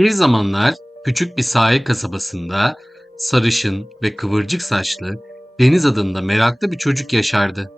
Bir zamanlar küçük bir sahil kasabasında sarışın ve kıvırcık saçlı Deniz adında meraklı bir çocuk yaşardı.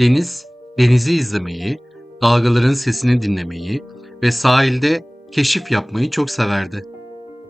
Deniz, denizi izlemeyi, dalgaların sesini dinlemeyi ve sahilde keşif yapmayı çok severdi.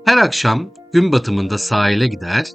Her akşam gün batımında sahile gider,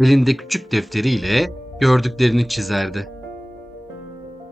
elinde küçük defteriyle gördüklerini çizerdi.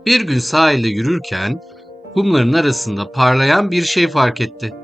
Bir gün sahilde yürürken kumların arasında parlayan bir şey fark etti.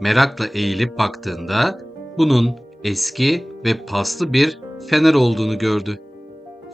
Merakla eğilip baktığında bunun eski ve paslı bir fener olduğunu gördü.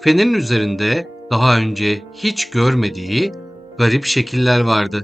Fenerin üzerinde daha önce hiç görmediği garip şekiller vardı.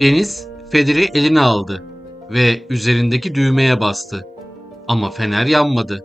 Deniz feneri eline aldı ve üzerindeki düğmeye bastı. Ama fener yanmadı.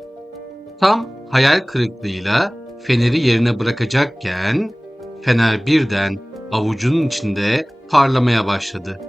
Tam hayal kırıklığıyla feneri yerine bırakacakken fener birden avucunun içinde parlamaya başladı.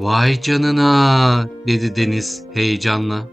Vay canına dedi Deniz heyecanla.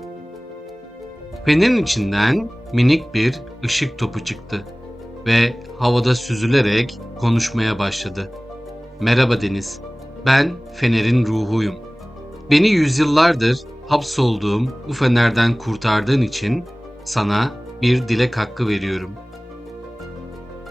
Fenerin içinden minik bir ışık topu çıktı ve havada süzülerek konuşmaya başladı. Merhaba Deniz, ben Fener'in ruhuyum. Beni yüzyıllardır hapsolduğum bu fenerden kurtardığın için sana bir dilek hakkı veriyorum.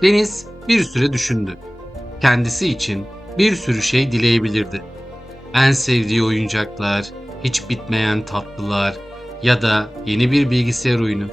Deniz bir süre düşündü. Kendisi için bir sürü şey dileyebilirdi. En sevdiği oyuncaklar, hiç bitmeyen tatlılar ya da yeni bir bilgisayar oyunu.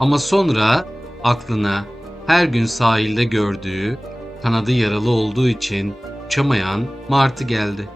Ama sonra aklına her gün sahilde gördüğü, kanadı yaralı olduğu için uçamayan martı geldi.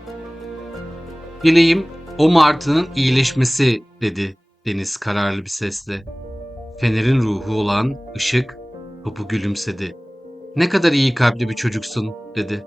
Dileğim o martının iyileşmesi dedi Deniz kararlı bir sesle. Fener'in ruhu olan ışık topu gülümsedi. Ne kadar iyi kalpli bir çocuksun dedi.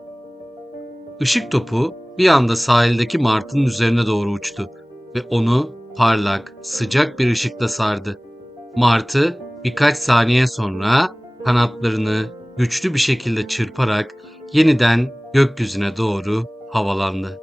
Işık topu bir anda sahildeki martının üzerine doğru uçtu ve onu parlak, sıcak bir ışıkla sardı. Martı birkaç saniye sonra kanatlarını güçlü bir şekilde çırparak yeniden gökyüzüne doğru havalandı.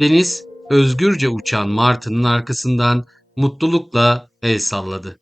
Deniz özgürce uçan martının arkasından mutlulukla el salladı.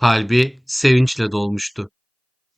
Kalbi sevinçle dolmuştu.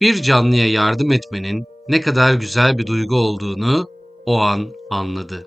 Bir canlıya yardım etmenin ne kadar güzel bir duygu olduğunu o an anladı.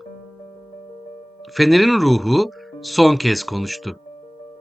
Fener'in ruhu son kez konuştu.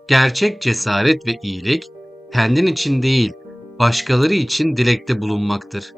Gerçek cesaret ve iyilik kendin için değil, başkaları için dilekte bulunmaktır.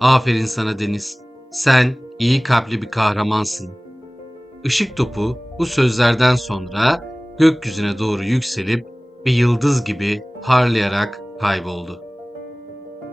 Aferin sana Deniz. Sen iyi kalpli bir kahramansın. Işık topu bu sözlerden sonra gökyüzüne doğru yükselip bir yıldız gibi parlayarak kayboldu.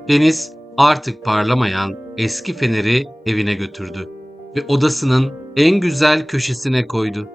Deniz artık parlamayan eski feneri evine götürdü ve odasının en güzel köşesine koydu.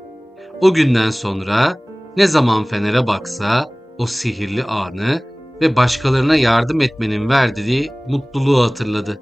O günden sonra ne zaman fenere baksa o sihirli anı ve başkalarına yardım etmenin verdiği mutluluğu hatırladı.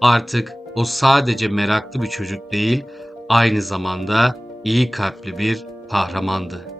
Artık o sadece meraklı bir çocuk değil, aynı zamanda iyi kalpli bir kahramandı.